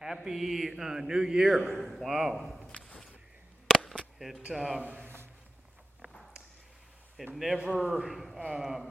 Happy uh, New Year. Wow. It, um, it never um,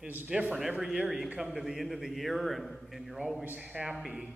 is different. Every year you come to the end of the year and, and you're always happy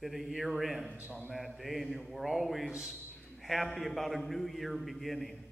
that a year ends on that day, and we're always happy about a new year beginning.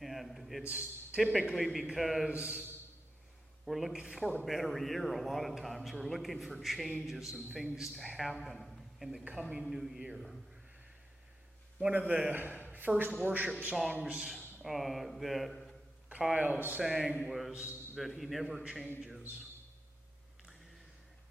And it's typically because we're looking for a better year a lot of times. We're looking for changes and things to happen in the coming new year. One of the first worship songs uh, that Kyle sang was that he never changes.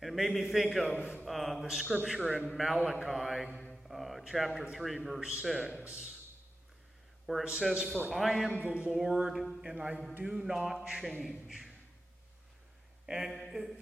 And it made me think of uh, the scripture in Malachi uh, chapter 3, verse 6, where it says, For I am the Lord and I do not change. And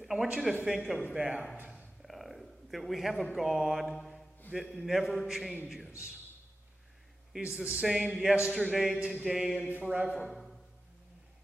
I want you to think of that uh, that we have a God that never changes. He's the same yesterday, today, and forever.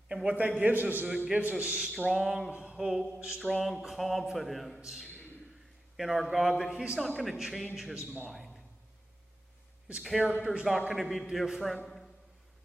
And what that gives us is it gives us strong hope, strong confidence in our God that He's not going to change His mind. His character is not going to be different.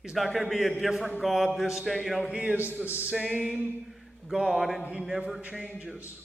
He's not going to be a different God this day. You know, He is the same God and He never changes.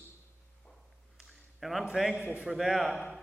And I'm thankful for that.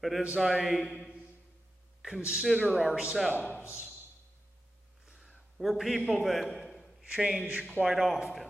But as I consider ourselves, we're people that change quite often.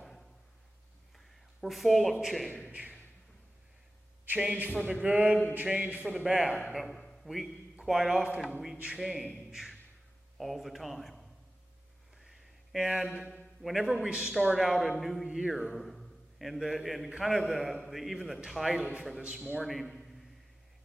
We're full of change. Change for the good and change for the bad. But we quite often we change all the time. And whenever we start out a new year, and the and kind of the, the even the title for this morning,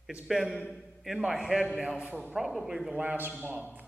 it's been in my head now for probably the last month,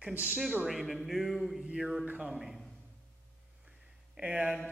considering a new year coming. And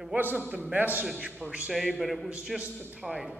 it wasn't the message per se, but it was just the title.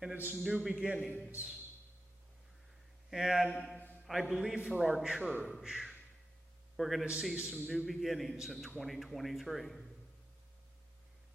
And it's New Beginnings. And I believe for our church, we're going to see some new beginnings in 2023.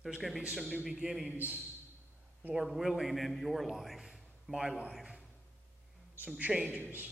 There's going to be some new beginnings, Lord willing, in your life, my life. Some changes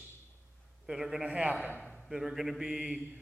that are going to happen, that are going to be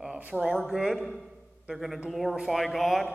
uh, for our good. They're going to glorify God,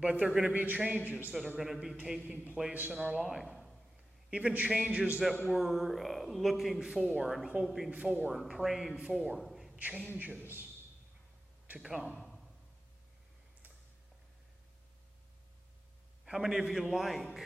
but they're going to be changes that are going to be taking place in our life. Even changes that we're uh, looking for and hoping for and praying for changes to come. How many of you like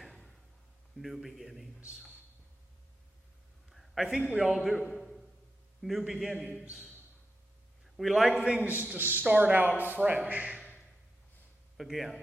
new beginnings? I think we all do. New beginnings. We like things to start out fresh again.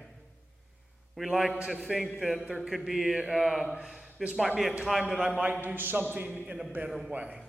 We like to think that there could be, uh, this might be a time that I might do something in a better way.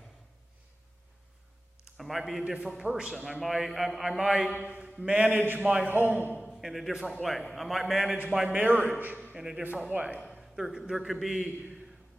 I might be a different person. I might, I, I, might manage my home in a different way. I might manage my marriage in a different way. There, there could be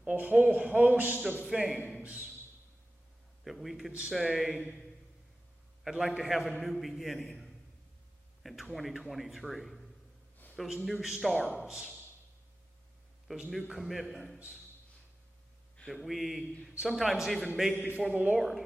a whole host of things that we could say, I'd like to have a new beginning in 2023. Those new starts, those new commitments that we sometimes even make before the Lord.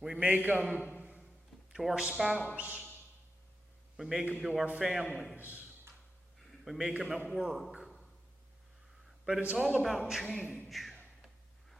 We make them to our spouse. We make them to our families. We make them at work. But it's all about change.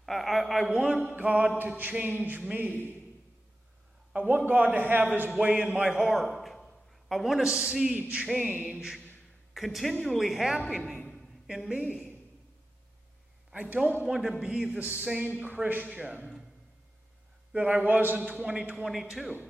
I, I, I, want God to change me. I want God to have His way in my heart. I want to see change continually happening in me. I don't want to be the same Christian that I was in 2022.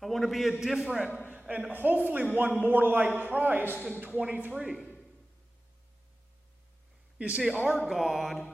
I want to be a different and hopefully one more like Christ in 23. You see, our God,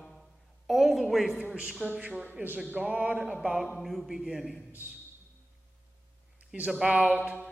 all the way through Scripture, is a God about new beginnings. He's about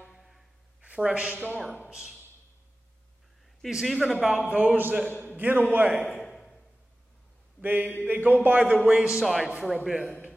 fresh starts. He's even about those that get away. They, they go by the wayside for a bit.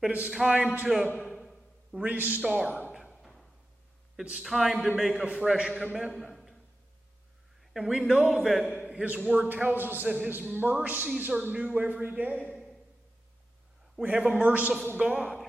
But it's time to restart. It's time to make a fresh commitment. And we know that His Word tells us that His mercies are new every day. We have a merciful God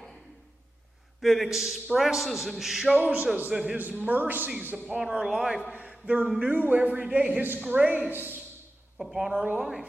that expresses and shows us that His mercies upon our life, they're new every day. His grace upon our life.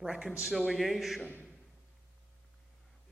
Reconciliation.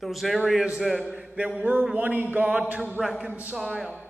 Those areas that, that we're wanting God to reconcile.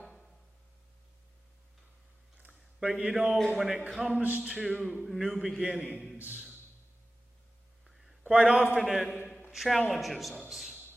But you know, when it comes to new beginnings, quite often it challenges us.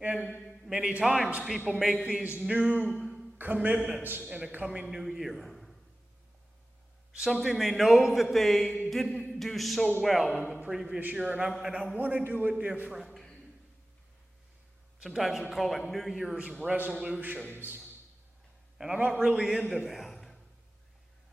And many times people make these new commitments in a coming new year. Something they know that they didn't do so well in the previous year, and, i and I want to do it different. Sometimes we call it New Year's resolutions. And I'm not really into that.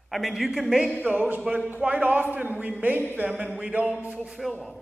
I mean, you can make those, but quite often we make them and we don't fulfill them.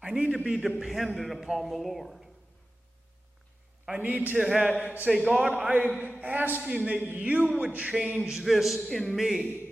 I need to be dependent upon the Lord. I need to have, say, God, I'm asking that you would change this in me.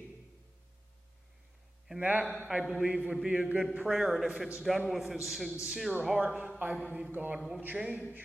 And that, I believe, would be a good prayer. And if it's done with a sincere heart, I believe God will change.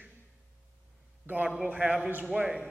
God will have his way.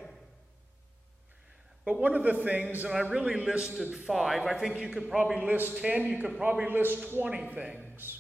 But one of the things, and I really listed five, I think you could probably list 10, you could probably list 20 things.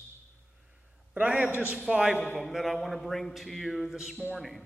But I have just five of them that I want to bring to you this morning.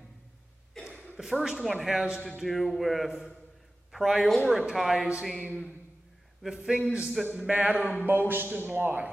The first one has to do with prioritizing the things that matter most in life.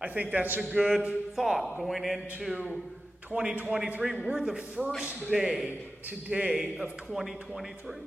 I think that's a good thought going into 2023. We're the first day today of 2023.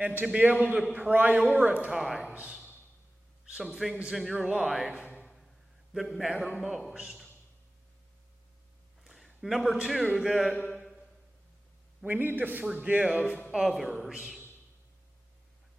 And to be able to prioritize some things in your life that matter most. Number two, that we need to forgive others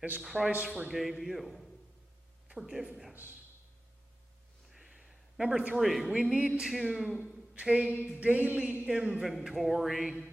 as Christ forgave you. Forgiveness. Number three, we need to take daily inventory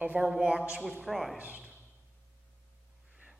of our walks with Christ.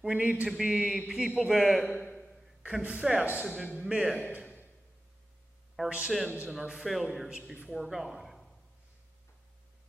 We need to be people that confess and admit our sins and our failures before God.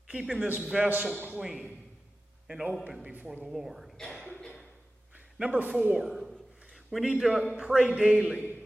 Keeping this vessel clean and open before the Lord. Number four, we need to pray daily.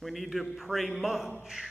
We need to pray much.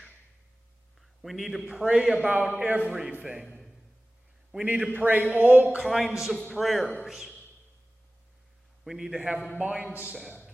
We need to pray about everything. We need to pray all kinds of prayers. We need to have a mindset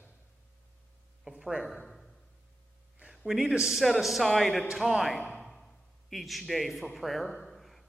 of prayer. We need to set aside a time each day for prayer,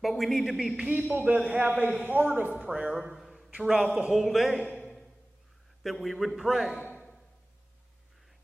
but we need to be people that have a heart of prayer throughout the whole day, that we would pray.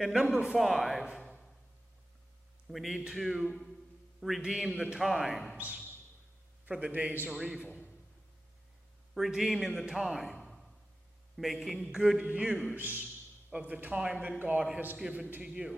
And number five, we need to redeem the times, for the days are evil. Redeeming the time, making good use of the time that God has given to you.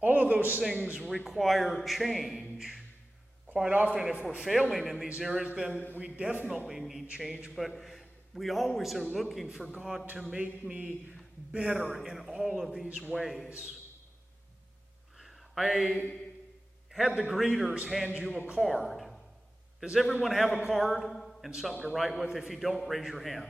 All of those things require change. Quite often, if we're failing in these areas, then we definitely need change, but we always are looking for God to make me better in all of these ways. I had the greeters hand you a card. Does everyone have a card and something to write with? If you don't, raise your hand.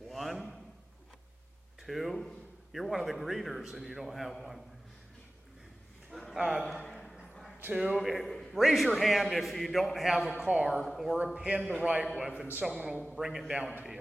One, two. You're one of the greeters and you don't have one. Uh, two. Eh, raise your hand if you don't have a card or a pen to write with, and someone will bring it down to you.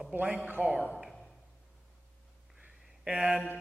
A blank card. And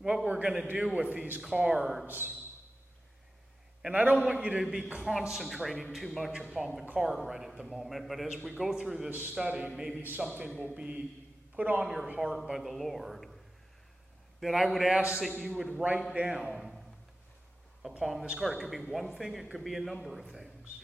what we're going to do with these cards. And I don't want you to be concentrating too much upon the card right at the moment, but as we go through this study, maybe something will be put on your heart by the Lord that I would ask that you would write down upon this card. It could be one thing, it could be a number of things.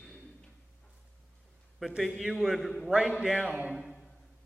But that you would write down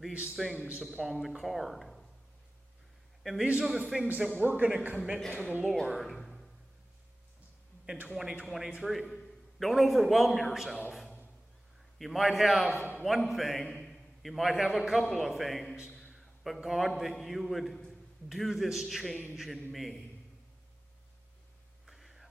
these things upon the card. And these are the things that we're going to commit to the Lord in 2023. Don't overwhelm yourself. You might have one thing, you might have a couple of things, but God, that you would do this change in me.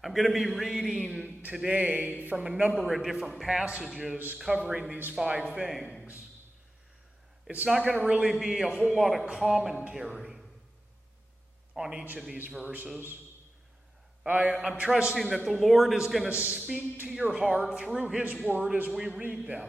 I'm going to be reading today from a number of different passages covering these five things. It's not going to really be a whole lot of commentary on each of these verses. I, am trusting that the Lord is going to speak to your heart through His Word as we read them.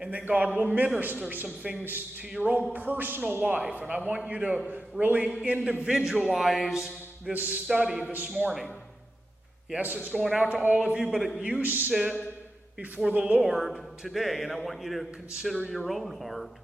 And that God will minister some things to your own personal life. And I want you to really individualize this study this morning. Yes, it's going out to all of you, but you sit before the Lord today, and I want you to consider your own heart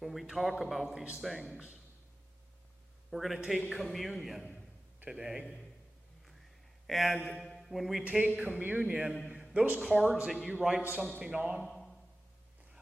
when we talk about these things. We're going to take communion today. And when we take communion, those cards that you write something on,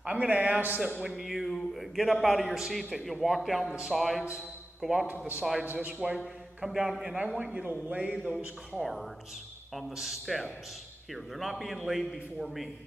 I'm going to ask that when you get up out of your seat that you walk down the sides, go out to the sides this way, come down, and I want you to lay those cards on the steps here. They're not being laid before me.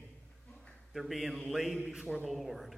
They're being laid before the Lord.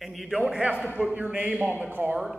And you don't have to put your name on the card.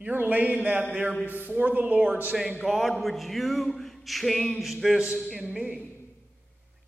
You're laying that there before the Lord, saying, God, would you change this in me?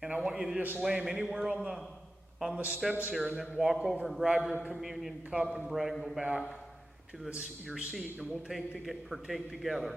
And I want you to just lay them anywhere on the on the steps here, and then walk over and grab your communion cup and bread and go back to your seat, and we'll take to get partake together.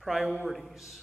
Priorities,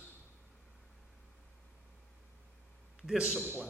discipline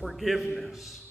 forgiveness,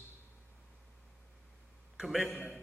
commitment.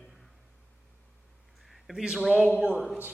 And these are all words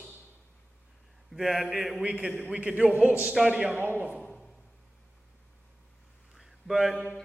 that it, we, could, we could do a whole study on all of them. But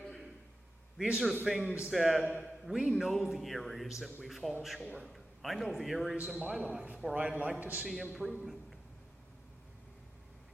these are things that we know the areas that we fall short. I know the areas in my life where I'd like to see improvement.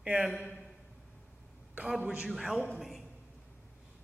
And God, would you help me?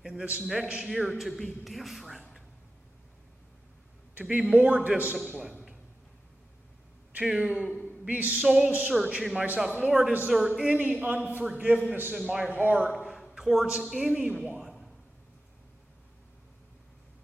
in this next year to be different, to be more disciplined, to be soul searching myself. Lord, is there any unforgiveness in my heart towards anyone?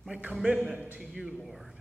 My commitment to you, Lord.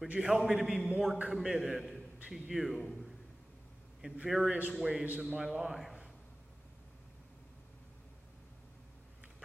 Would you help me to be more committed to you in various ways in my life?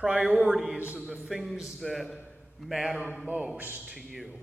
priorities and the things that matter most to you.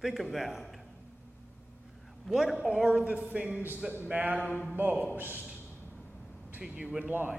Think of that. What are the things that matter most to you in life?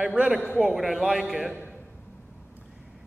I read a quote, I like it.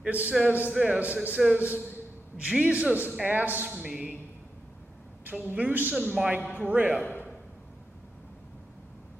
It says this it says, Jesus asked me to loosen my grip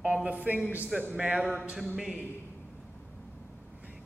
on the things that matter to me.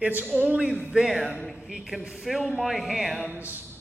It's only then he can fill my hands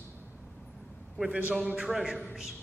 with his own treasures.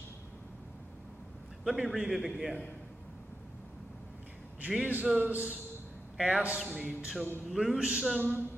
Let me read it again. Jesus asked me to loosen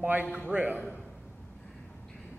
my grip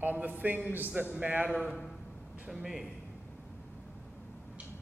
on the things that matter to me.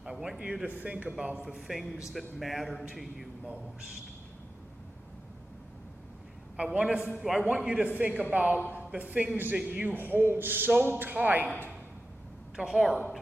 I want you to think about the things that matter to you most. I want, to th- I want you to think about the things that you hold so tight to heart.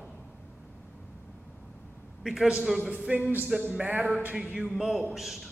Because they're the things that matter to you most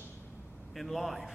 in life.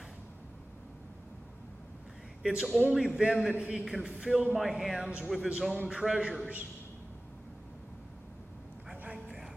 It's only then that He can fill my hands with His own treasures. I like that.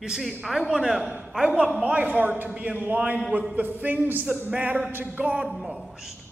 You see, I want to I want my heart to be in line with the things that matter to God most.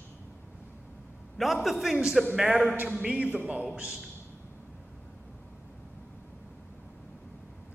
Not the things that matter to me the most.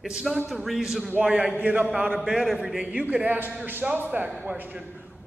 It's not the reason why I get up out of bed every day. You could ask yourself that question.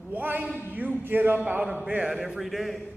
Why do you get up out of bed every day?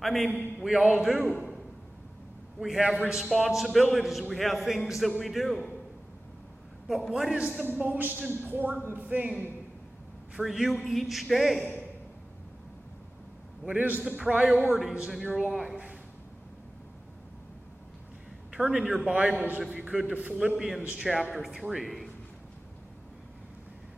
I mean, we all do. We have responsibilities, we have things that we do. But what is the most important thing for you each day? What is the priorities in your life? Turn in your Bibles, if you could, to Philippians chapter 3.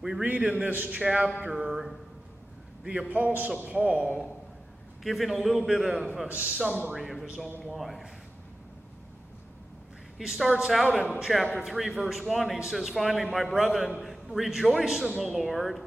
We read in this chapter the Apostle Paul giving a little bit of a summary of his own life. He starts out in chapter 3, verse 1. He says, Finally, my brethren, rejoice in the Lord.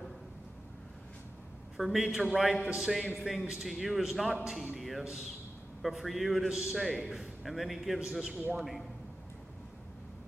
For me to write the same things to you is not tedious, but for you it is safe. And then he gives this warning.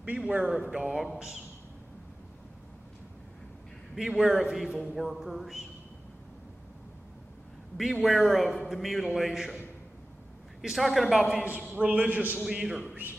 Beware of dogs, beware of evil workers, beware of the mutilation. He's talking about these religious leaders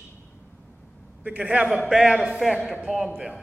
that could have a bad effect upon them,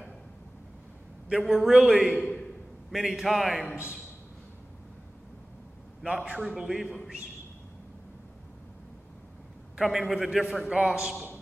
that were really, many times, not true believers coming with a different gospel,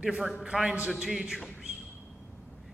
different kinds of teachers.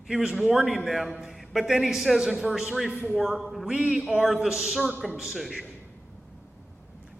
He was warning them, but then he says in verse 3 For we are the circumcision.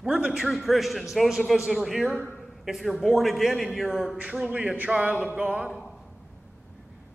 We're the true Christians, those of us that are here. If you're born again and you're truly a child of God,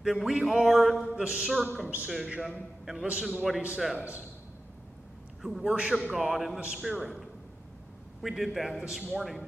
then we are the circumcision, and listen to what he says, who worship God in the Spirit. We did that this morning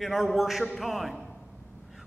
in our worship time.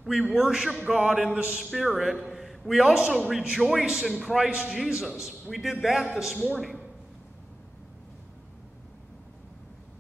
We worship God in the Spirit. We also rejoice in Christ Jesus. We did that this morning.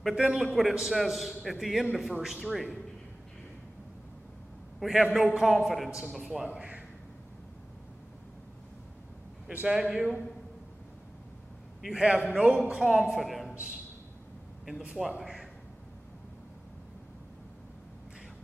But then look what it says at the end of verse 3. We have no confidence in the flesh. Is that you? You have no confidence in the flesh.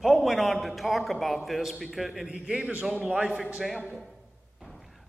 Paul went on to talk about this because, and he gave his own life example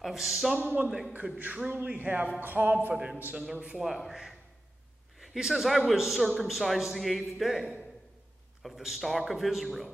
of someone that could truly have confidence in their flesh. He says, I was circumcised the eighth day of the stock of Israel,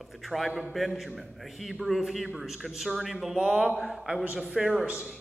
of the tribe of Benjamin, a Hebrew of Hebrews. Concerning the law, I was a Pharisee.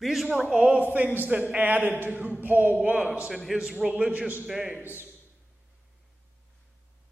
These were all things that added to who Paul was in his religious days,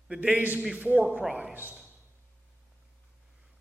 the days before Christ.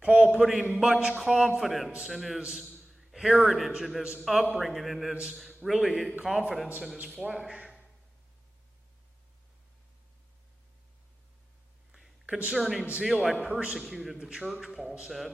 Paul putting much confidence in his heritage and his upbringing and his really confidence in his flesh. Concerning zeal, I persecuted the church, Paul said.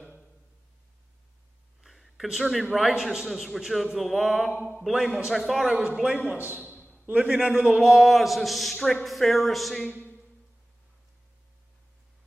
Concerning righteousness, which of the law, blameless. I thought I was blameless, living under the law as a strict Pharisee.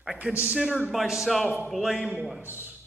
I considered myself blameless.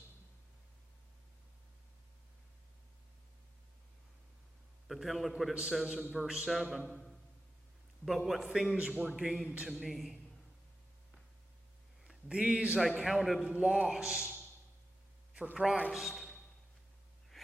But then look what it says in verse 7 But what things were gained to me, these I counted loss for Christ.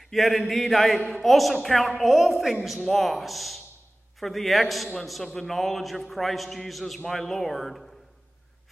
Yet indeed, I also count all things loss for the excellence of the knowledge of Christ Jesus my Lord,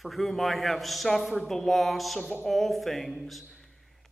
for whom I have suffered the loss of all things,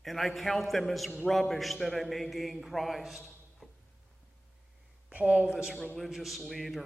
and I count them as rubbish that I may gain Christ. Paul, this religious leader,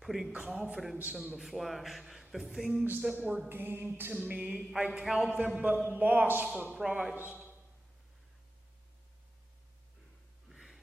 putting confidence in the flesh. The things that were gained to me, I count them but loss for Christ.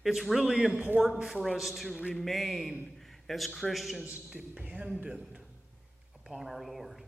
It's really important for us to remain as Christians dependent upon our Lord.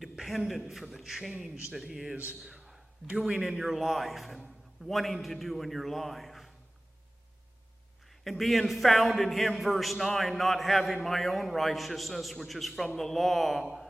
Dependent for the change that He is doing in your life and wanting to do in your life. And being found in Him, verse 9, not having my own righteousness, which is from the law,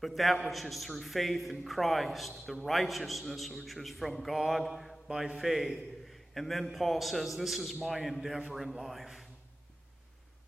but that which is through faith in Christ, the righteousness which is from God by faith and then Paul says, This is my endeavor in life.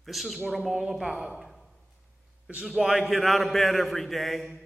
This is what I'm all about. This is why I get out of bed every day.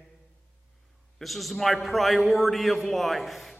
This is my priority of life,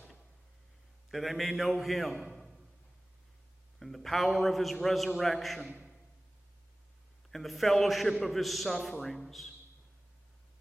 that I may know Him and the power of His resurrection and the fellowship of His sufferings,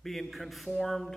being conformed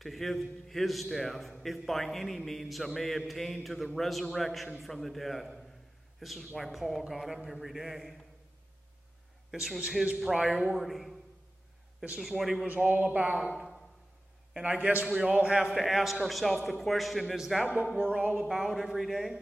to his, his death, if by any means I may obtain to the resurrection from the dead. This is why Paul got up every day. This was his priority. This is what he was all about. And I guess we all have to ask ourselves the question is that what we're all about every day?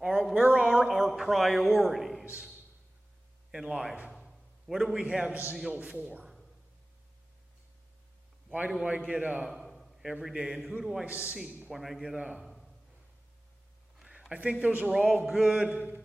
Or where are our priorities in life? What do we have zeal for? Why do I get up every day? And who do I seek when I get up? I think those are all good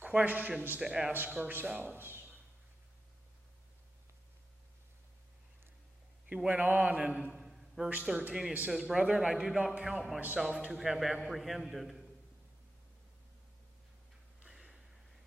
questions to ask ourselves. He went on in verse 13, he says, Brethren, I do not count myself to have apprehended.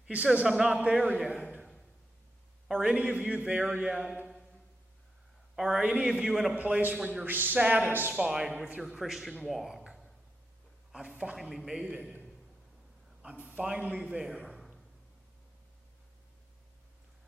He says, I'm not there yet. Are any of you there yet? Are any of you in a place where you're satisfied with your Christian walk? I finally made it. I'm finally there.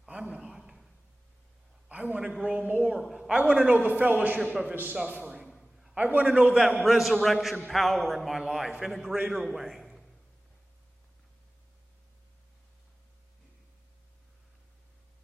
I'm not. I want to grow more. I want to know the fellowship of his suffering. I want to know that resurrection power in my life in a greater way.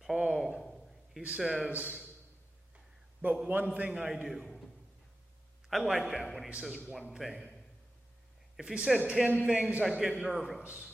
Paul, he says, but one thing I do. I like that when he says one thing. If he said 10 things, I'd get nervous.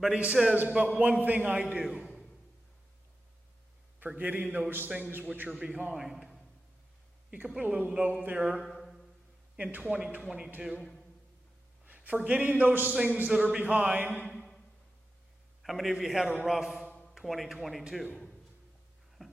But he says, but one thing I do forgetting those things which are behind. You could put a little note there in 2022. Forgetting those things that are behind. How many of you had a rough 2022?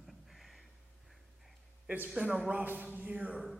it's been a rough year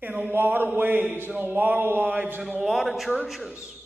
in a lot of ways, in a lot of lives, in a lot of churches.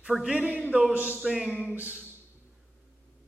Forgetting those things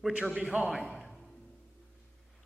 which are behind.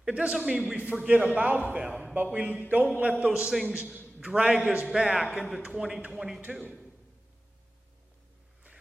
It doesn't mean we forget about them, but we don't let those things drag us back into 2022.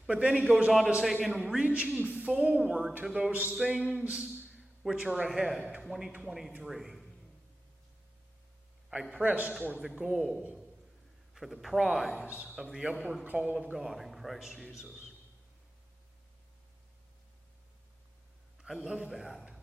But then he goes on to say, in reaching forward to those things which are ahead, 2023, I press toward the goal for the prize of the upward call of God in Christ Jesus. I love that.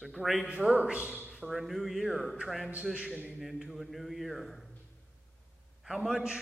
It's a great verse for a new year, transitioning into a new year. How much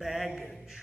baggage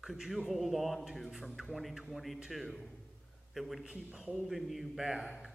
could you hold on to from 2022 that would keep holding you back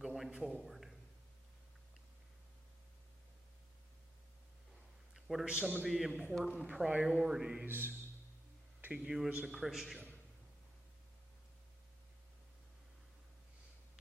going forward? What are some of the important priorities to you as a Christian?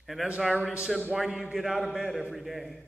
And as I already said, why do you get out of bed every day?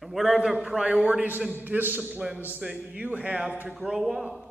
And what are the priorities and disciplines that you have to grow up?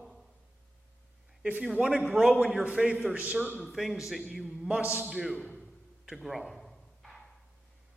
If you want to grow in your faith, there's certain things that you must do to grow.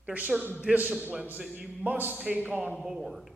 There's certain disciplines that you must take on board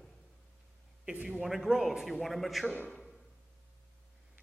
if you want to grow, if you want to mature.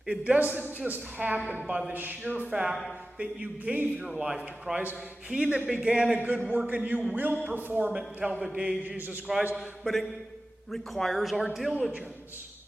It doesn't just happen by the sheer fact that you gave your life to Christ. He that began a good work in you will perform it until the day of Jesus Christ, but it requires our diligence.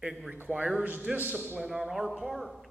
It requires discipline on our part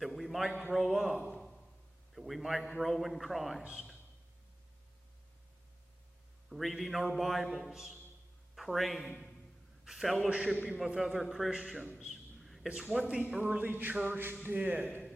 that we might grow up, that we might grow in Christ. Reading our Bibles, praying, fellowshipping with other Christians. It's what the early church did.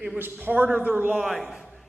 It was part of their life,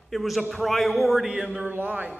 it was a priority in their life.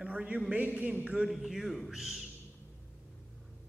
And are you making good use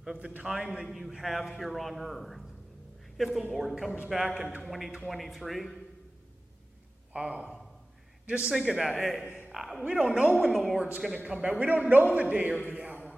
of the time that you have here on earth? If the Lord comes back in 2023, wow. Just think of that. We don't know when the Lord's going to come back. We don't know the day or the hour.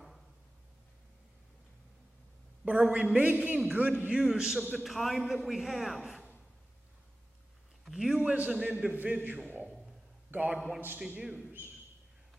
But are we making good use of the time that we have? You, as an individual, God wants to use.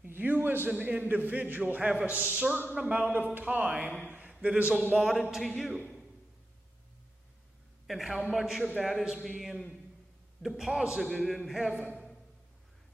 You, as an individual, have a certain amount of time that is allotted to you. And how much of that is being deposited in heaven?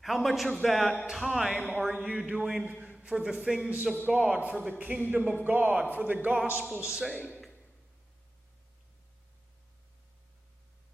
How much of that time are you doing for the things of God, for the kingdom of God, for the gospel's sake?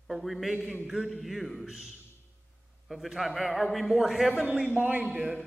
Are we making good use of the time? Uh, are we more heavenly minded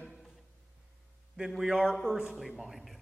than we are earthly minded?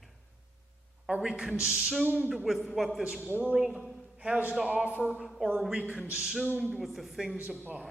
Are we consumed with what this world has to offer, or are we consumed with the things above?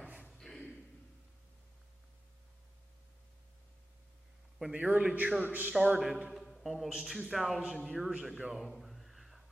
When the early church started almost 2,000 years ago,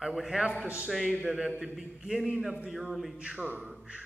I would have to say that at the beginning of the early church,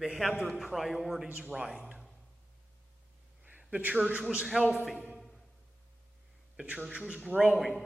they had their priorities right. The church was healthy. The church was growing.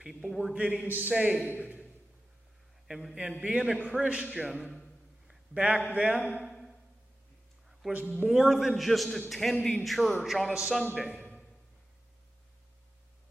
People were getting saved. And, and being a Christian back then was more than just attending church on a Sunday.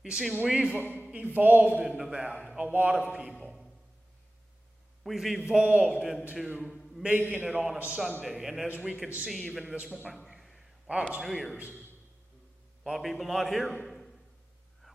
You see, we've evolved into that, a lot of people. We've evolved into making it on a Sunday. And as we can see even this morning, wow, it's New Year's. A lot of people not here.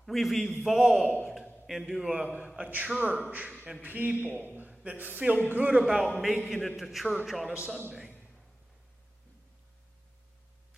We've evolved into a, a church and people that feel good about making it to church on a Sunday.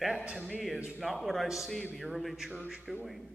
That to me is not what I see the early church doing.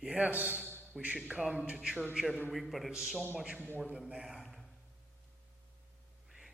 Yes, we should come to church every week, but it's so much more than that.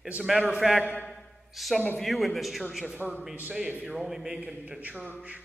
As a matter of fact, some of you in this church have heard me say if you're only making it to church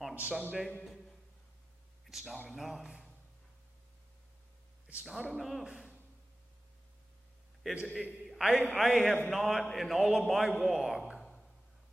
on Sunday, it's not enough. It's not enough. It, it, I, I have not, in all of my walk,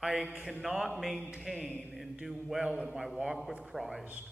I cannot maintain and do well in my walk with Christ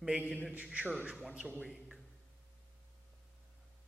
making it to church once a week.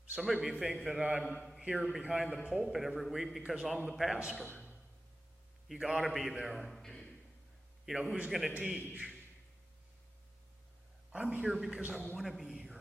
Some of you think that I'm here behind the pulpit every week because I'm the pastor. You got to be there. You know, who's going to teach? I'm here because I want to be here.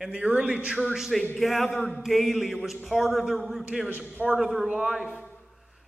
And the early church, they gathered daily. It was part of their routine. It was a part of their life.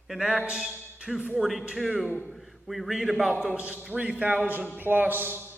In Acts 2.42, we read about those 3,000 plus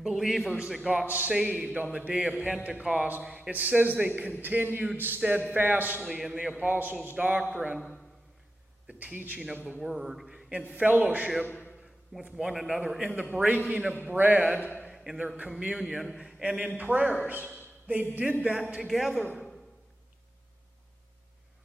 believers that got saved on the day of Pentecost, it says they continued steadfastly in the apostles' doctrine, the teaching of the word, in fellowship with one another, in the breaking of bread, in their communion, and in prayers. They did that together.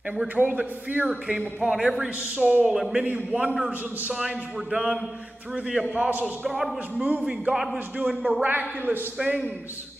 And we're told that fear came upon every soul, and many wonders and signs were done through the apostles. God was moving, God was doing miraculous things.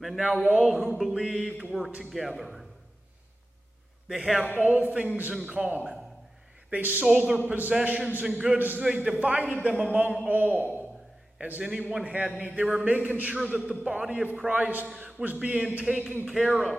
And now all who believed were together. They had all things in common. They sold their possessions and goods, they divided them among all as anyone had need. They were making sure that the body of Christ was being taken care of.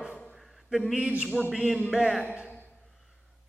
The needs were being met.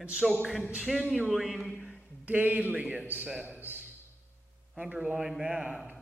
And so, continuing daily, it says. Underline that.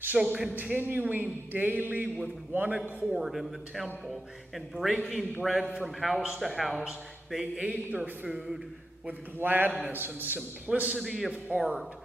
So, continuing daily with one accord in the temple and breaking bread from house to house, they ate their food with gladness and simplicity of heart,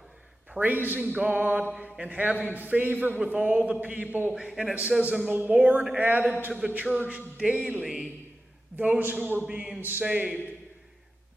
praising God and having favor with all the people. And it says, And the Lord added to the church daily those who were being saved.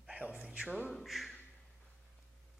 A healthy church.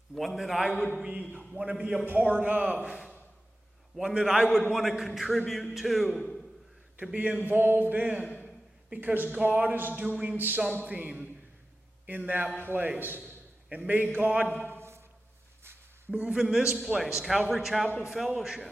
One that I would be, want to be a part of. One that I would want to contribute to, to be involved in. Because God is doing something in that place. And may God move in this place, Calvary Chapel Fellowship.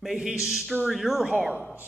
May He stir your hearts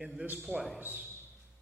in this place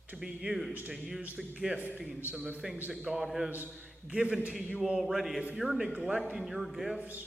to be used, to use the giftings and the things that God has given to you already. If you're neglecting your gifts,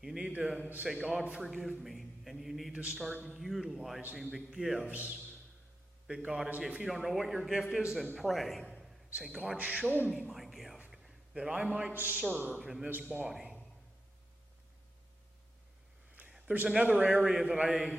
you need to say, God, forgive me. And you need to start utilizing the gifts that God has. If you don't know what your gift is, then pray. Say, God, show me my that I might serve in this body. There's another area that I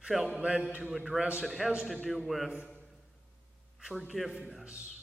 felt led to address. It has to do with forgiveness.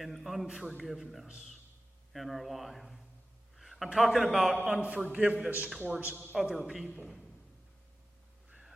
and unforgiveness in our life. I'm talking about unforgiveness towards other people.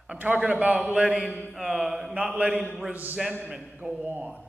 I'm talking about letting, uh, not letting resentment go on,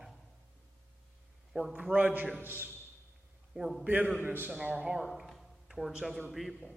or grudges, or bitterness in our heart towards other people.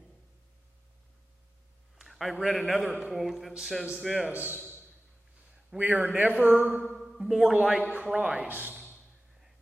I read another quote that says this We are never more like Christ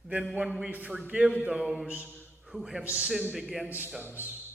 than when we forgive those who have sinned against us.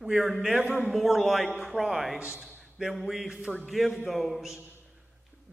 We are never more like Christ than we forgive those,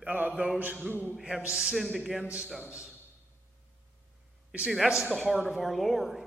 uh, those who have sinned against us. You see, that's the heart of our Lord.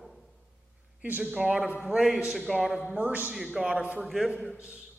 He's a God of grace, a God of mercy, a God of forgiveness.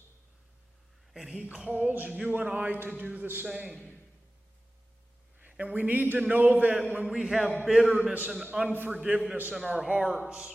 And He calls you and I to do the same. And we need to know that when we have bitterness and unforgiveness in our hearts,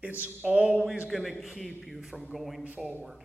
it's always going to keep you from going forward.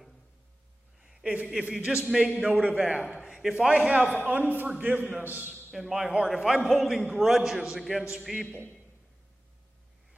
If, if you just make note of that, if I have unforgiveness in my heart, if I'm holding grudges against people,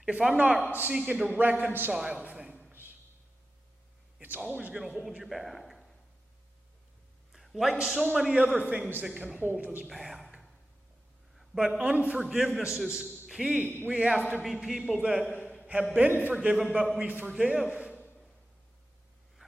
if I'm not seeking to reconcile things, it's always going to hold you back. Like so many other things that can hold us back. But unforgiveness is key. We have to be people that have been forgiven, but we forgive.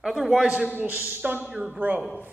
Otherwise, it will stunt your growth.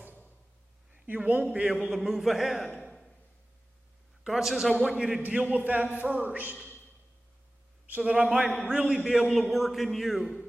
You won't be able to move ahead. God says, I want you to deal with that first so that I might really be able to work in you.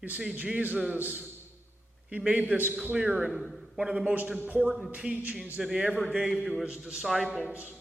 You see, Jesus, he made this clear in one of the most important teachings that he ever gave to his disciples.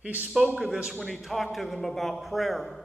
He spoke of this when he talked to them about prayer.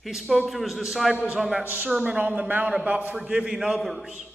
He spoke to his disciples on that Sermon on the Mount about forgiving others.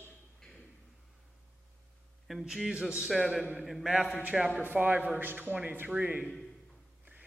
And Jesus said in, in Matthew chapter 5, verse 23,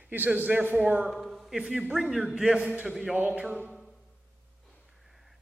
He says, Therefore, if you bring your gift to the altar,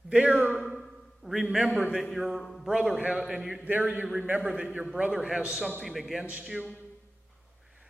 there remember that your brother has, and you, there you remember that your brother has something against you,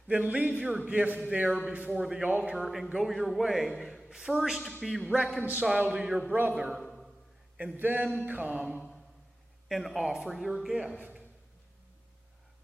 then leave your gift there before the altar and go your way. First be reconciled to your brother, and then come and offer your gift.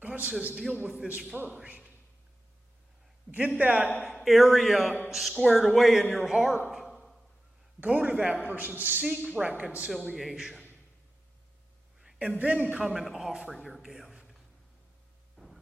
God says, deal with this first. Get that area squared away in your heart. Go to that person, seek reconciliation, and then come and offer your gift.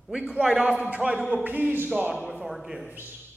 We quite often try to appease God with our gifts.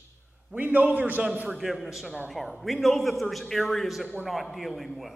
We know there's unforgiveness in our heart. We know that there's areas that we're not dealing with.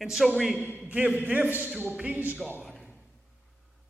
And so we give gifts to appease God.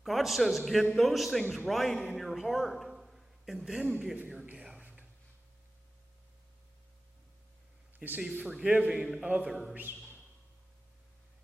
God says, get those things right in your heart and then give your gift. You see, forgiving others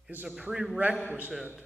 is a prerequisite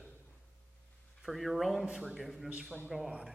for your own forgiveness from God.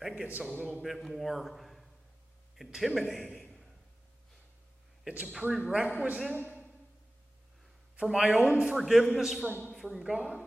That gets a little bit more intimidating. It's a prerequisite for my own forgiveness from, from God.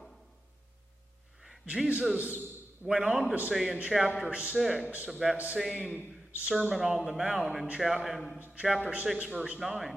Jesus went on to say in chapter 6 of that same Sermon on the Mount, in, cha- in chapter 6, verse 9,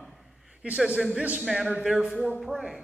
he says, In this manner, therefore, pray.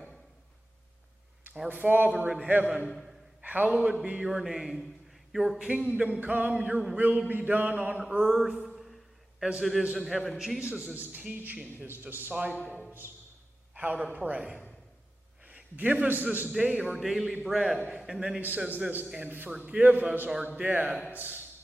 Our Father in heaven, hallowed be your name. Your kingdom come, your will be done on earth as it is in heaven. Jesus is teaching his disciples how to pray. Give us this day our daily bread. And then he says this, and forgive us our debts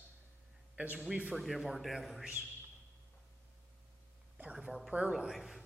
as we forgive our debtors. Part of our prayer life.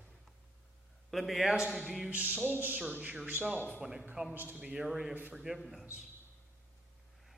Let me ask you do you soul search yourself when it comes to the area of forgiveness?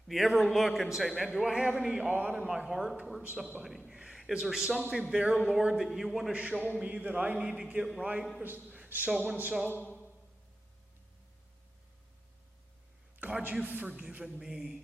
Do you ever look and say, man, do I have any odd in my heart towards somebody? Is there something there, Lord, that you want to show me that I need to get right with so and so? God, you've forgiven me,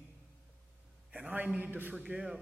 and I need to forgive.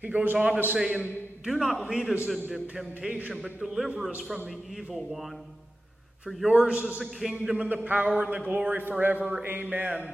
He goes on to say, And do not lead us into temptation, but deliver us from the evil one. For yours is the kingdom and the power and the glory forever. Amen.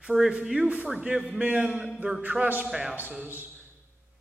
For if you forgive men their trespasses,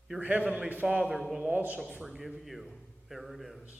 your heavenly Father will also forgive you. There it is.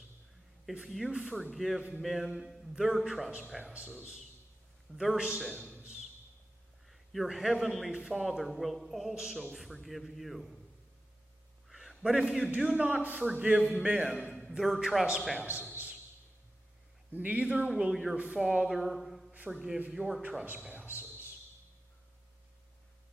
If you forgive men their trespasses, their sins, your heavenly Father will also forgive you. But if you do not forgive men their trespasses, neither will your Father forgive your trespasses.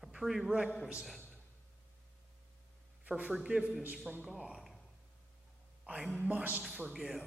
A prerequisite for forgiveness from God. I must forgive.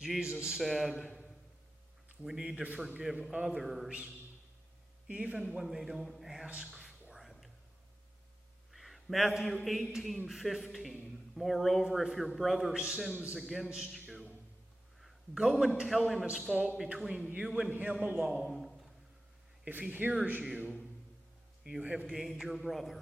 Jesus said, we need to forgive others even when they don't ask for it. Matthew 18 15. Moreover, if your brother sins against you, go and tell him his fault between you and him alone. If he hears you, you have gained your brother.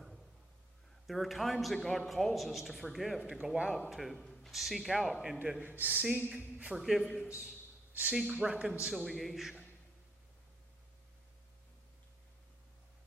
There are times that God calls us to forgive, to go out, to seek out, and to seek forgiveness, seek reconciliation.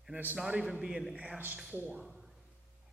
And it's not even being asked for.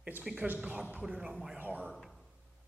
It's because God put it on my heart.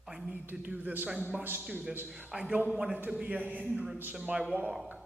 I need to do this. I must do this. I don't want it to be a hindrance in my walk.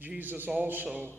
Jesus also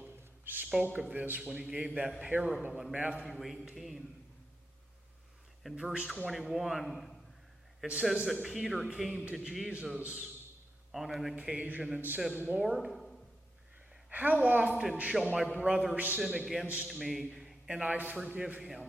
spoke of this when he gave that parable in Matthew 18. In verse 21, it says that Peter came to Jesus on an occasion and said, Lord, how often shall my brother sin against me and I forgive him?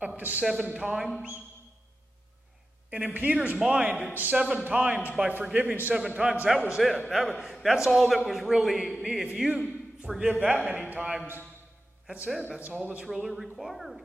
Up to seven times? And in Peter's mind, seven times by forgiving seven times, that was it. That was, that's all that was really needed. If you forgive that many times, that's it. That's all that's really required.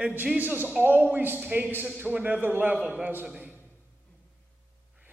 And Jesus always takes it to another level, doesn't he?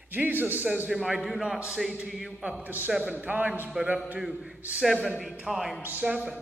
Jesus says to him, I do not say to you up to seven times, but up to 70 times seven.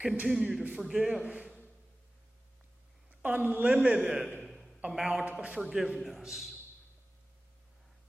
Continue to forgive. Unlimited amount of forgiveness.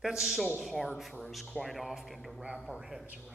That's so hard for us quite often to wrap our heads around.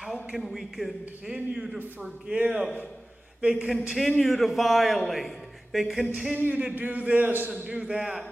How can we continue to forgive? They continue to violate. They continue to do this and do that.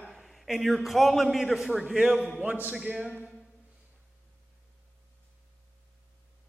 And you're calling me to forgive once again?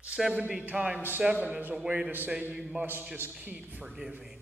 70 times 7 is a way to say you must just keep forgiving.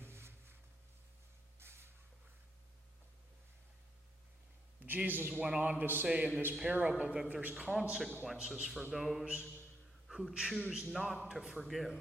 Jesus went on to say in this parable that there's consequences for those who choose not to forgive.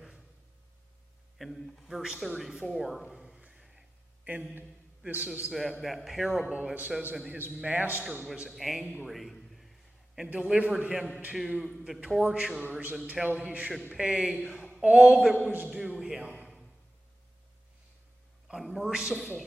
In verse 34, and this is that, that parable. It says, And his master was angry and delivered him to the torturers until he should pay all that was due him. Unmerciful.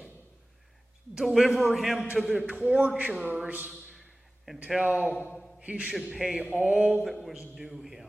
Deliver him to the torturers until he should pay all that was due him.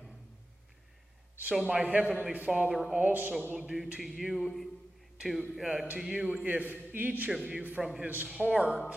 So my heavenly Father also will do to you to, uh, to you if each of you from his heart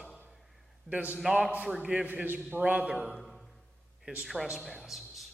does not forgive his brother his trespasses.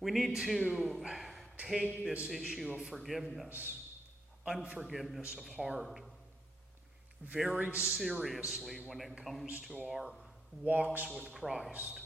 We need to take this issue of forgiveness, unforgiveness of heart, very seriously when it comes to our walks with Christ,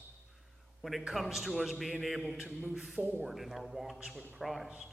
when it comes to us being able to move forward in our walks with Christ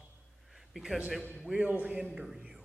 because it will hinder you.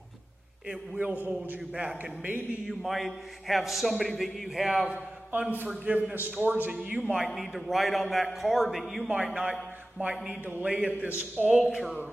It will hold you back. And maybe you might have somebody that you have unforgiveness towards that you might need to write on that card that you might not might need to lay at this altar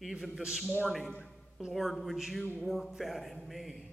even this morning. Lord, would you work that in me?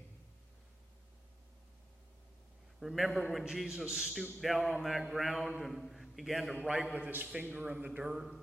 Remember when Jesus stooped down on that ground and began to write with his finger in the dirt?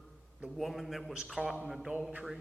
the woman that was caught in adultery.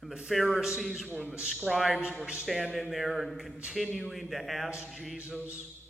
And the Pharisees were, and the scribes were standing there and continuing to ask Jesus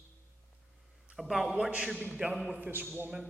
about what should be done with this woman.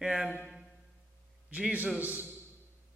And Jesus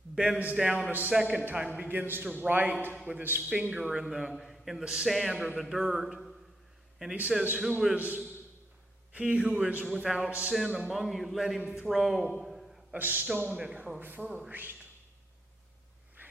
bends down a second time, begins to write with his finger in the, in the sand or the dirt. And he says, Who is he who is without sin among you? Let him throw a stone at her first.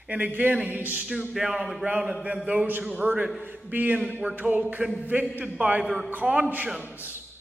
And again, he stooped down on the ground, and then those who heard it, being, we're told, convicted by their conscience,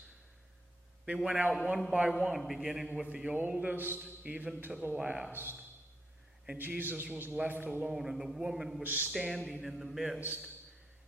they went out one by one, beginning with the oldest, even to the last. And Jesus was left alone, and the woman was standing in the midst.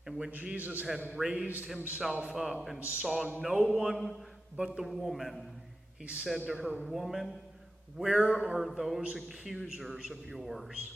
And when Jesus had raised himself up and saw no one but the woman, he said to her, Woman, where are those accusers of yours?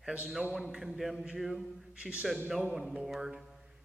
Has no one condemned you? She said, No one, Lord.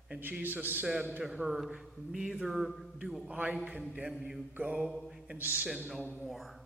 And Jesus said to her, Neither do I condemn you. Go and sin no more.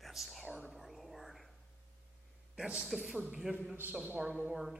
That's the heart of our Lord. That's the forgiveness of our Lord.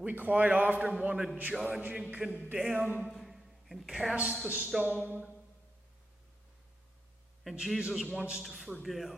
We quite often want to judge and condemn and cast the stone. And Jesus wants to forgive.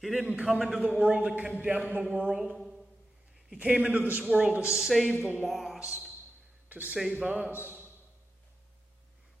He didn't come into the world to condemn the world. He came into this world to save the lost, to save us.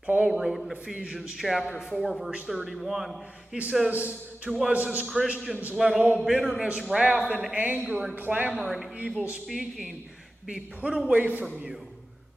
Paul wrote in Ephesians chapter 4 verse 31, he says to us as Christians, let all bitterness, wrath and anger and clamor and evil speaking be put away from you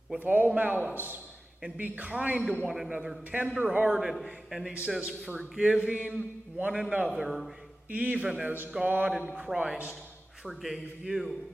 with all malice and be kind to one another, tender-hearted, and he says forgiving one another even as God in Christ forgave you.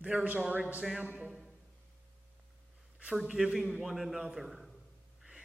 There's our example. Forgiving one another.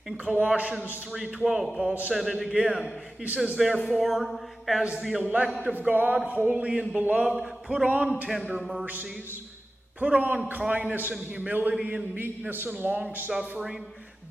In Colossians 3:12, Paul said it again. He says, "Therefore, as the elect of God, holy and beloved, put on tender mercies, put on kindness and humility and meekness and long-suffering,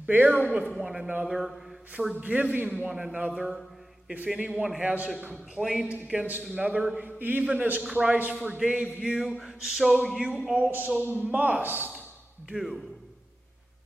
bear with one another, forgiving one another." if anyone has a complaint against another, even as Christ forgave you, so you also must do.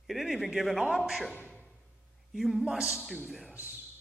He didn't even give an option. You must do this.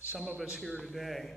Some of us here today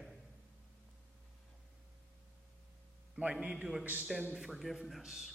might need to extend forgiveness.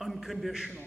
unconditional,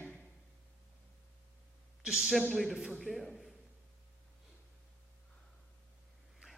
just simply to forgive.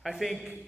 I think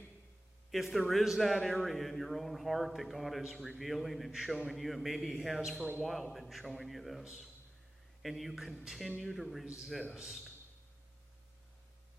if there is that area in your own heart that God is revealing and showing you, and maybe He has for a while been showing you this, and you continue to resist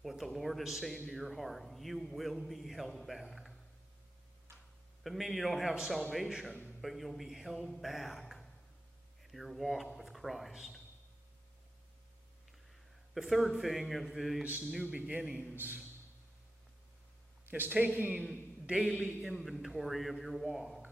what the Lord is saying to your heart, you will be held back. Doesn't mean you don't have salvation, but you'll be held back in your walk with Christ. The third thing of these new beginnings is taking daily inventory of your walk.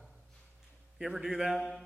You ever do that?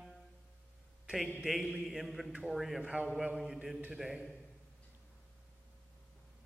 Take daily inventory of how well you did today?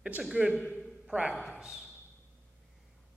It's a good practice.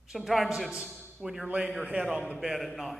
Sometimes it's when you're laying your head on the bed at night,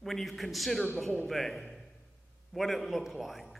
when you've considered the whole day what it looked like,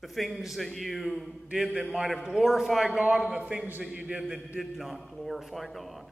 the things that you did that might have glorified God, and the things that you did that did not glorify God.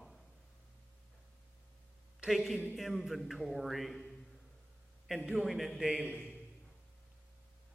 Taking inventory and doing it daily.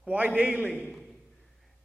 Why daily?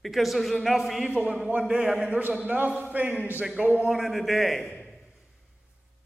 Because there's enough evil in one day. I mean, there's enough things that go on in a day.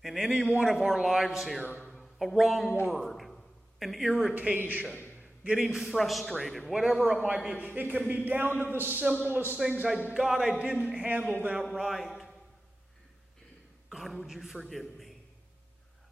In any one of our lives here, a wrong word, an irritation, getting frustrated, whatever it might be. It can be down to the simplest things. I, God, I didn't handle that right. God, would you forgive me?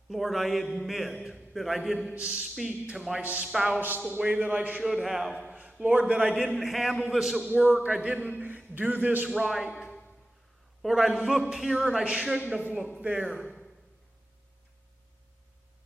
Lord, I admit that I didn't speak to my spouse the way that I should have. Lord, that I didn't handle this at work. I didn't do this right. Lord, I looked here and I shouldn't have looked there.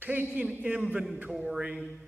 Taking inventory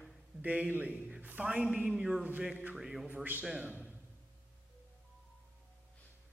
daily finding your victory over sin.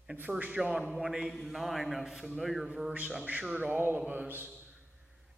In 1 John 1 8 and 9, a familiar verse, I'm sure to all of us,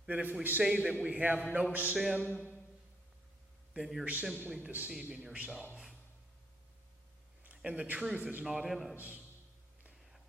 that if we say that we have no sin, then you're simply deceiving yourself. And the truth is not in us.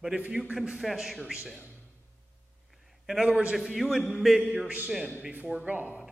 But if you confess your sin, in other words, if you admit your sin before God,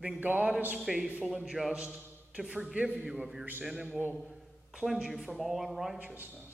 then God is faithful and just to forgive you of your sin and will cleanse you from all unrighteousness.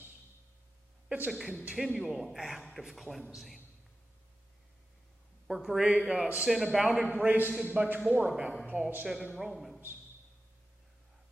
It's a continual act of cleansing. Where great, uh, sin abounded, grace did much more abound, Paul said in Romans.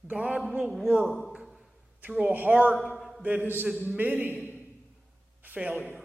God will work through a heart that is admitting failure,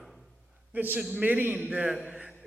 that's admitting that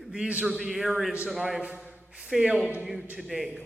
these are the areas that I've failed you today.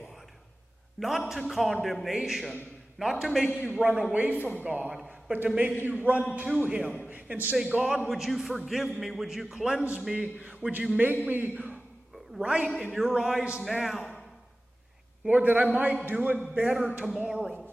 Not to condemnation, not to make you run away from God, but to make you run to Him and say, God, would you forgive me? Would you cleanse me? Would you make me right in your eyes now? Lord, that I might do it better tomorrow.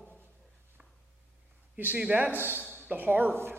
You see, that's the heart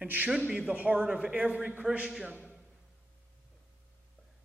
and should be the heart of every Christian.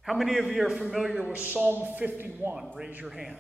How many of you are familiar with Psalm 51? Raise your hand.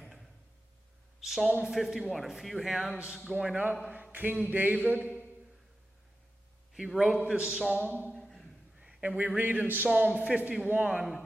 Psalm 51, a few hands going up. King David, he wrote this psalm. And we read in Psalm 51,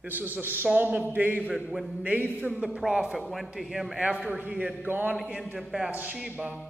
this is a psalm of David when Nathan the prophet went to him after he had gone into Bathsheba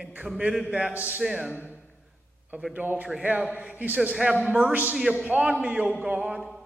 and committed that sin of adultery. Have, he says, Have mercy upon me, O God,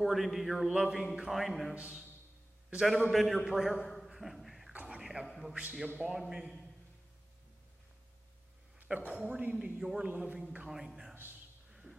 according to your loving kindness. Has that ever been your prayer? God, have mercy upon me. According to your loving kindness,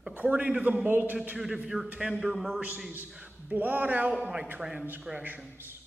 according to the multitude of your tender mercies, blot out my transgressions.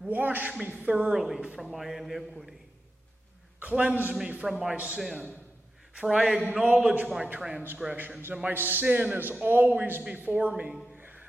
Wash me thoroughly from my iniquity. Cleanse me from my sin. For I acknowledge my transgressions, and my sin is always before me.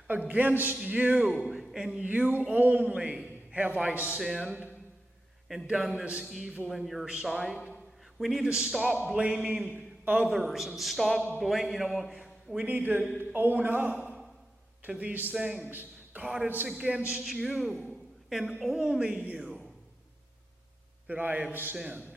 Against you and you only have I sinned and done this evil in your sight. We need to stop blaming others and stop blaming, you know, we need to own up to these things. God, it's against you and only you that I have sinned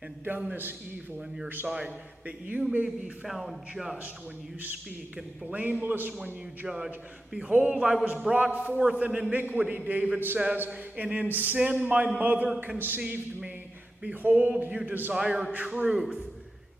and done this evil in your sight, that you may be found just when you speak and blameless when you judge. Behold, I was brought forth in iniquity, David says, and in sin my mother conceived me. Behold, you desire truth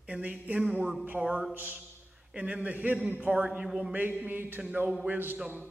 in the inward parts, and in the hidden part you will make me to know wisdom.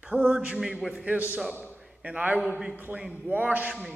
Purge me with hyssop, and I will be clean. Wash me,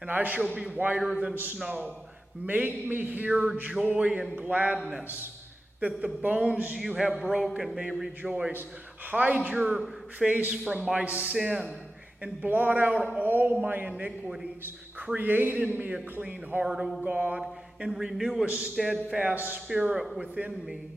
and I shall be whiter than snow. Make me hear joy and gladness, that the bones you have broken may rejoice. Hide your face from my sin and blot out all my iniquities. Create in me a clean heart, O God, and renew a steadfast spirit within me.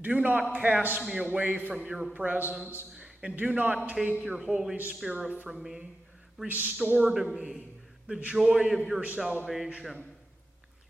Do not cast me away from your presence, and do not take your Holy Spirit from me. Restore to me the joy of your salvation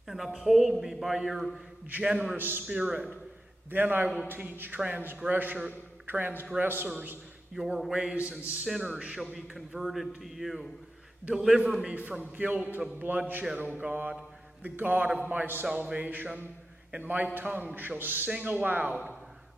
and uphold me by your generous spirit. Then I will teach transgressor, transgressors your ways, and sinners shall be converted to you. Deliver me from guilt of bloodshed, O God, the God of my salvation, and my tongue shall sing aloud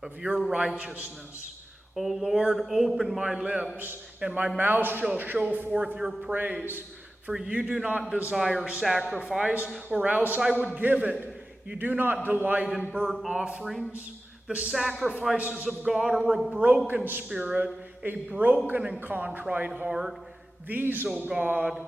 of your righteousness. O Lord, open my lips, and my mouth shall show forth your praise. For you do not desire sacrifice, or else I would give it. You do not delight in burnt offerings. The sacrifices of God are a broken spirit, a broken and contrite heart. These, O God,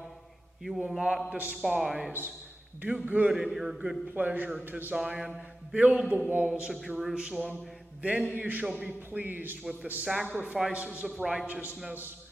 you will not despise. Do good in your good pleasure to Zion. Build the walls of Jerusalem. Then you shall be pleased with the sacrifices of righteousness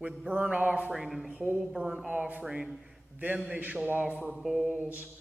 with burnt offering and whole burnt offering. Then they shall offer bowls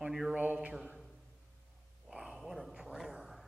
on your altar. Wow, what a prayer!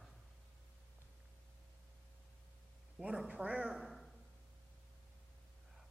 What a prayer.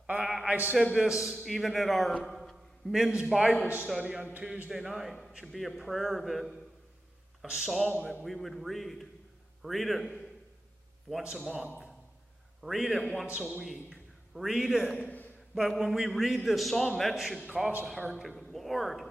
I said this even at our men's Bible study on Tuesday night. It should be a prayer that, a psalm that we would read. Read it once a month, read it once a week. Read it. But when we read this psalm, that should cause our heart to, the Lord,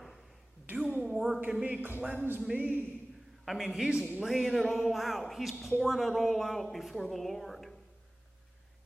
do a work in me, cleanse me. I mean, he's laying it all out. He's pouring it all out before the Lord.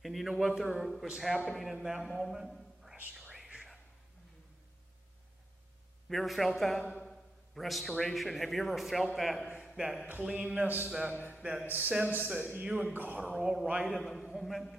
And you know what there was happening in that moment? Restoration. Have you ever felt that? Restoration. Have you ever felt that, that cleanness, that, that sense that you and God are all right in the moment?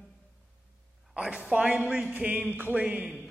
I finally came clean.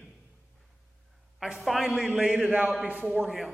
I finally laid it out before Him.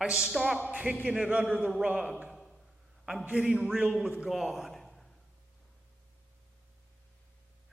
I stopped kicking it under the rug. I'm getting real with God.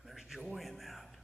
And there's joy in that.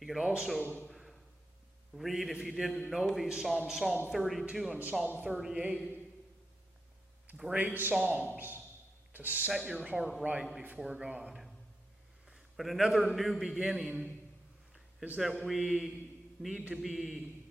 You could also read, if you didn't know these Psalms, Psalm 32 and Psalm 38. Great Psalms to set your heart right before God. But another new beginning is that we need to be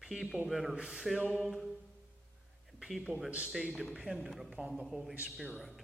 people that are filled and people that stay dependent upon the Holy Spirit.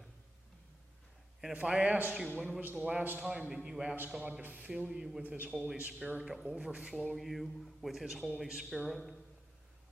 And if I asked you, when was the last time that you asked God to fill you with His Holy Spirit, to overflow you with His Holy Spirit?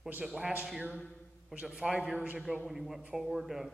Was it last year? Was it five years ago when you went forward to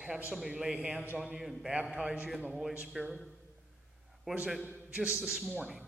have somebody lay hands on you and baptize you in the Holy Spirit? Was it just this morning?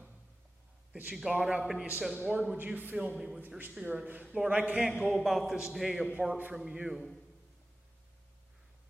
That you got up and you said, Lord, would you fill me with your spirit? Lord, I can't go about this day apart from you.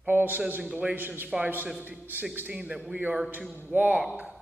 Paul says in Galatians 5:16 that we are to walk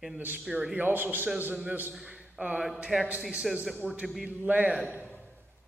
in the spirit. He also says in this uh, text, he says that we're to be led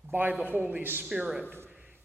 by the Holy Spirit.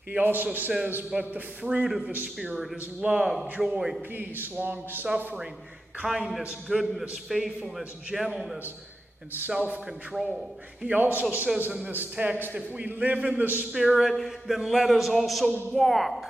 He also says, but the fruit of the Spirit is love, joy, peace, long suffering, kindness, goodness, faithfulness, gentleness, and self control. He also says in this text if we live in the Spirit, then let us also walk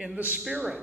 in the Spirit.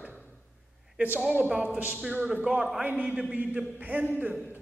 It's all about the Spirit of God. I need to be dependent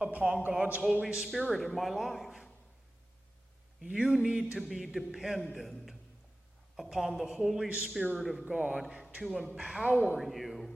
upon God's Holy Spirit in my life. You need to be dependent upon the Holy Spirit of God to empower you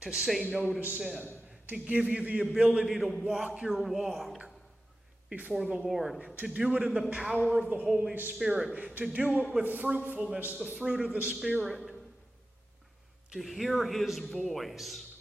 to say no to sin, to give you the ability to walk your walk before the Lord, to do it in the power of the Holy Spirit, to do it with fruitfulness, the fruit of the Spirit, to hear His voice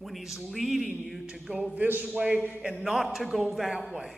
when He's leading you to go this way and not to go that way.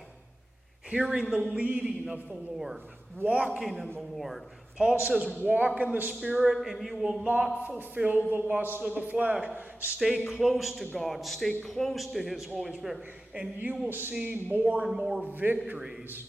Hearing the leading of the Lord, walking in the Lord. Paul says, Walk in the Spirit, and you will not fulfill the lusts of the flesh. Stay close to God, stay close to His Holy Spirit and you will see more and more victories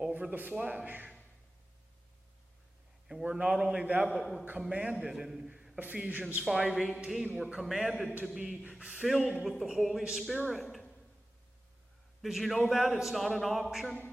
over the flesh. And we're not only that, but we're commanded in Ephesians 5:18, we're commanded to be filled with the Holy Spirit. Did you know that? It's not an option.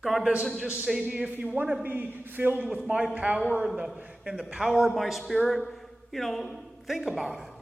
God doesn't just say to you, if you want to be filled with my power and the, and the power of my spirit, you know, think about it.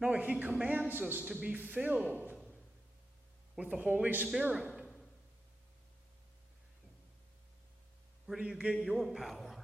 No, He commands us to be filled with the Holy Spirit. Where do you get your power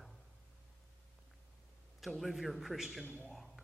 to live your Christian walk?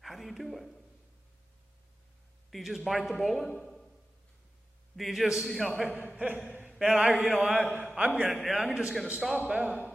How do you do it? Do you just bite the bullet? Do you just, you know, man, I, you know, I, I'm gonna, I'm just gonna stop that.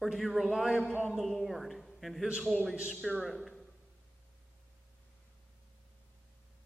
Or do you rely upon the Lord and His Holy Spirit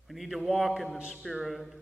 We need to walk in the Spirit.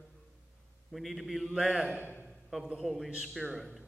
We need to be led of the Holy Spirit.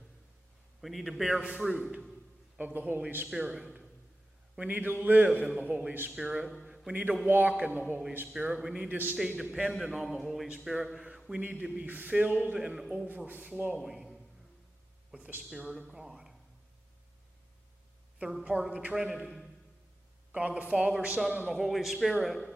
We need to bear fruit of the Holy Spirit. We need to live in the Holy Spirit. We need to walk in the Holy Spirit. We need to stay dependent on the Holy Spirit. We need to be filled and overflowing with the Spirit of God. Third part of the Trinity God the Father, Son, and the Holy Spirit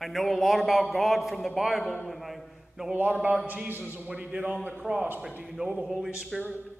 I know a lot about God from the Bible, and I know a lot about Jesus and what he did on the cross, but do you know the Holy Spirit?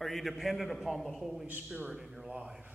Are you dependent upon the Holy Spirit in your life?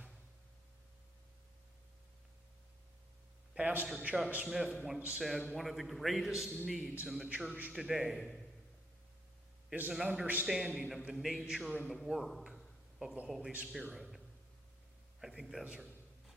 Pastor Chuck Smith once said one of the greatest needs in the church today is an understanding of the nature and the work of the Holy Spirit. I think those are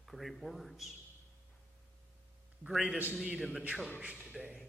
great words. greatest need in the church today.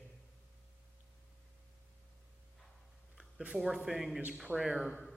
The fourth thing is prayer.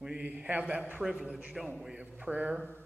We have that privilege, don't we, of prayer.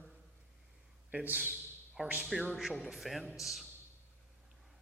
It's our spiritual defense.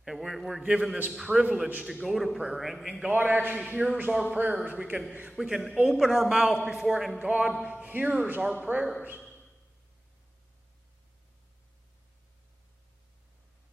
And we're, we're given this privilege to go to prayer. And, and God actually hears our prayers. We can, we can open our mouth before, and God hears our prayers.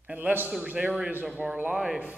Unless there's areas of our life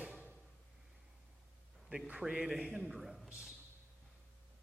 that create a hindrance.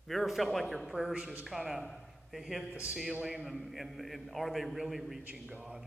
Have you ever felt like your prayers just kind of they hit the ceiling and, and, and are they really reaching God?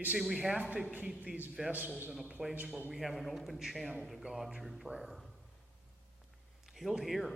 You see, we have to keep these vessels in a place where we have an open channel to God through prayer. He'll hear.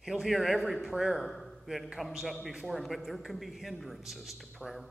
He'll hear every prayer that comes up before him, but there can be hindrances to prayer.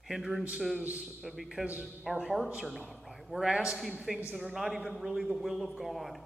Hindrances uh, because our hearts are not right. We're asking things that are not even really the will of God.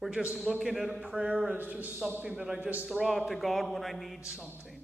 We're just looking at a prayer as just something that I just throw out to God when I need something.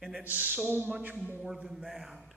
And it's so much more than that.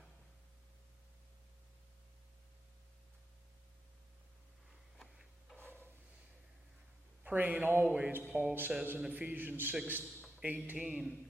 Praying always, Paul says in Ephesians 6 18,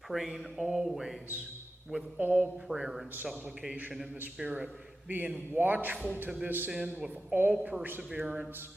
praying always with all prayer and supplication in the Spirit, being watchful to this end with all perseverance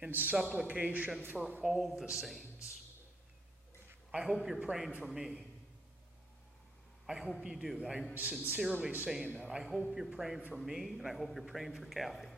and supplication for all the saints. I hope you're praying for me. I hope you do. I'm sincerely saying that. I hope you're praying for me, and I hope you're praying for Kathy.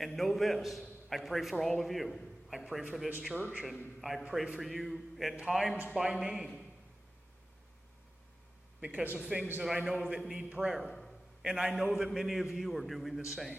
And know this I pray for all of you. I pray for this church, and I pray for you at times by name because of things that I know that need prayer. And I know that many of you are doing the same.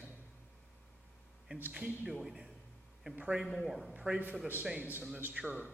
And keep doing it. And pray more. Pray for the saints in this church.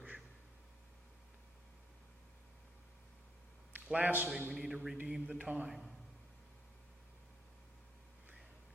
Lastly, we need to redeem the time.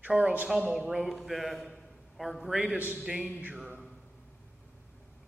Charles Hummel wrote that our greatest danger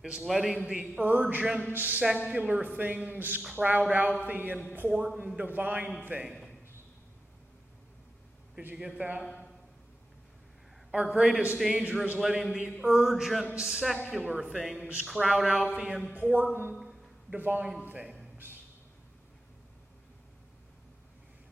is letting the urgent secular things crowd out the important divine things. Did you get that? Our greatest danger is letting the urgent secular things crowd out the important divine things.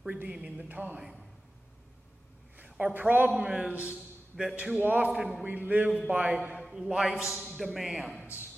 Redeeming the time. Our problem is that too often we live by life's demands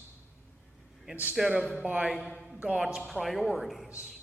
instead of by God's priorities.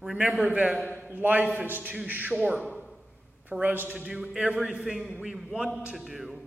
Remember that life is too short for us to do everything we want to do,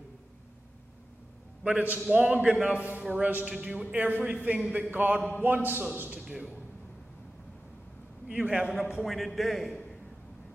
but it's long enough for us to do everything that God wants us to do you have an appointed day,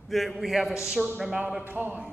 that we have a certain amount of time.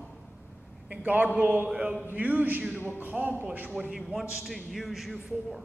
And God will uh, use you to accomplish what He wants to use you for.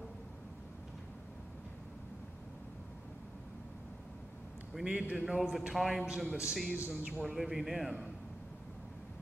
We need to know the times and the seasons we're living in.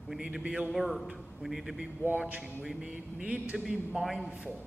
We need to be alert. We need to be watching. We need, need to be mindful,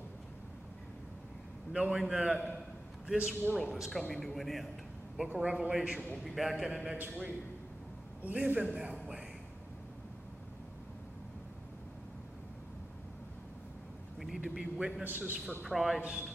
knowing that this world is coming to an end. Book of Revelation. We'll be back in it next week. Live in that way. We need to be witnesses for Christ.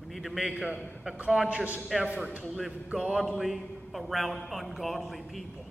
We need to make a, a conscious effort to live godly around ungodly people.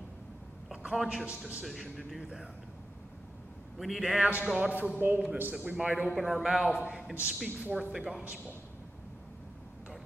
A conscious decision to do that. We need to ask God for boldness that we might open our mouth and speak forth the gospel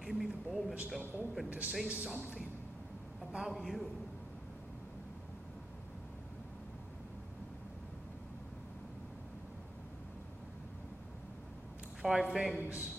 give me the boldness to open, to say something about you. Five things.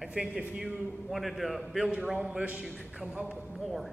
I think if you wanted to build your own list, you could come up with more.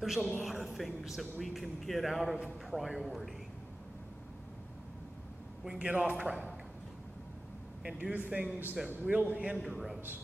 There's a lot of things that we can get out of priority. We can get off track and do things that will hinder us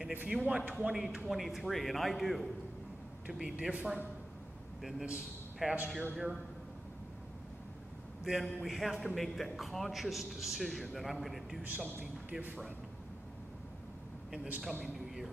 and if you want 2023, and I do, to be different than this past year here, then we have to make that conscious decision that I'm going to do something different in this coming new year.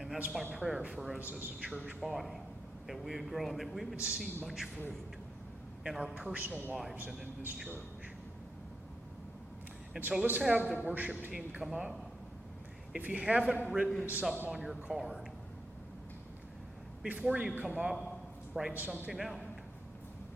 And that's my prayer for us as a church body, that we would grow and that we would see much fruit in our personal lives and in this church. And so let's have the worship team come up. If you haven't written something on your card, before you come up, write something out.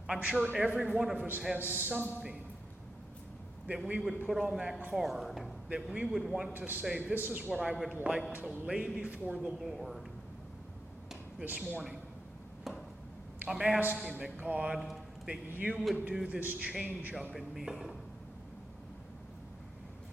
I'm sure every one of us has something that we would put on that card that we would want to say, This is what I would like to lay before the Lord this morning. I'm asking that God, that you would do this change up in me.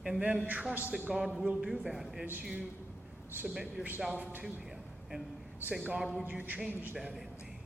And then trust that God will do that as you submit yourself to Him and say, God, would you change that in me?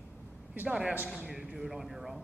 He's not asking you to do it on your own.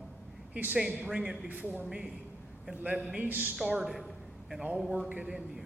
He's saying, bring it before me and let me start it and I'll work it in you.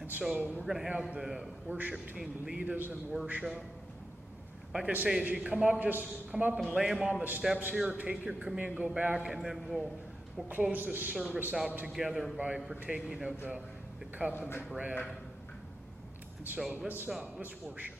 And so we're going to have the worship team lead us in worship. Like I say, as you come up, just come up and lay them on the steps here. Take your communion, go back, and then we'll we'll close this service out together by partaking of the, the cup and the bread. And so let's uh, let's worship.